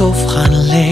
stof gaan lê.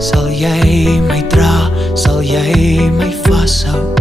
Sal jy my dra, sal jy my vashou?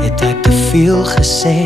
Het ek te veel gesê?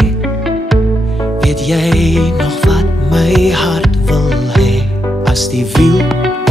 Weet jy nog wat my hart wil hê? As die wiel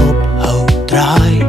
ophou draai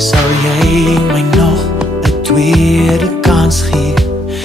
Sal jy my nog een tweede kans gee?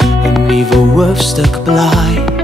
Een nieuwe hoofdstuk blaai.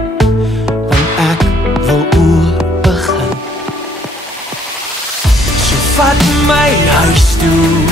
Toe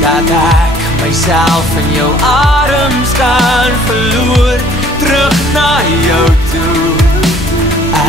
dat ek myself in jou arms kan verloor terug na jou toe.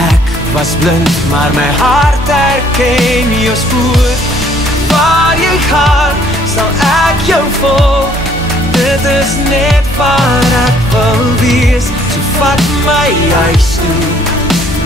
Ek was blind maar my hart herken jou spoor waar jy gaan sal ek jou volg. Dit is net waar ek wil wees. So vat my huis toe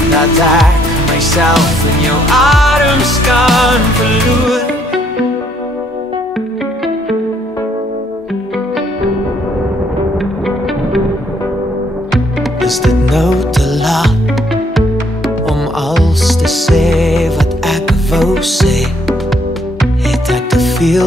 dat ek myself in jou arms kan verloor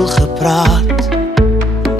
veel gepraat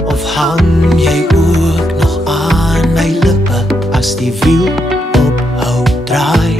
of hang jy ook nog aan my lippe as die wiel ophou draai?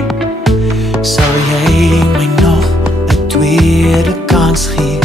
Sal jy my nog 'n tweede kans gee?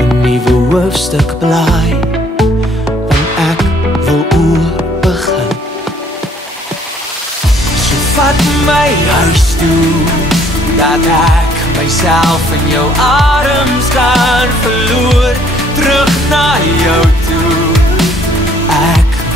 'n Nuwe hoofstuk blaai? Want ek wil oor begin. So vat my huis toe Dat ek myself in jou arms kan verloor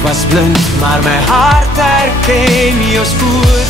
was blind maar my hart herken jou spoor.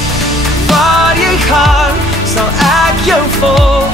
Waar jy gaan sal ek jou volg.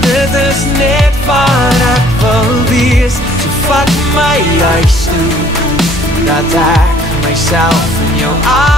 Dit is net waar ek wil wees. So vat my huis toe Dat ek myself in jou arms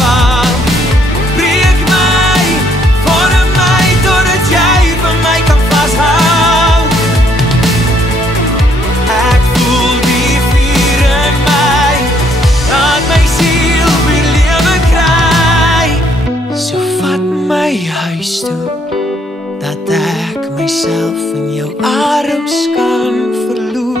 ek myself in jou arms kan verloor.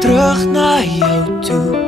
Terug na jou toe.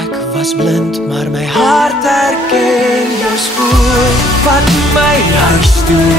Ek was blind maar my hart herken jou spoor. Vat my huis toe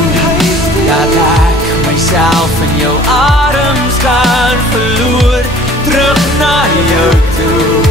Dat ek myself in jou arms kan verloor. Terug na jou toe.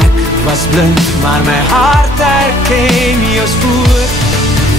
Ek was blind maar my hart herken jou spoor.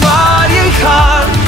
Waar jy gaan